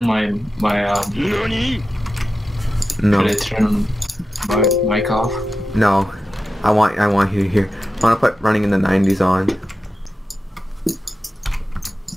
my my um. No, Should I turn my mic off? no. I want I want you here. I want to put running in the 90s on.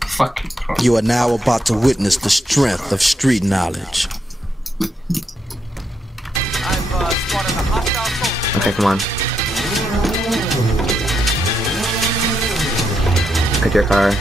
Fucking Christ. You are now about to witness the strength of street knowledge. Okay, come on. Get your car.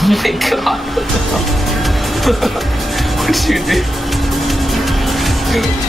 Oh my god. What'd you do?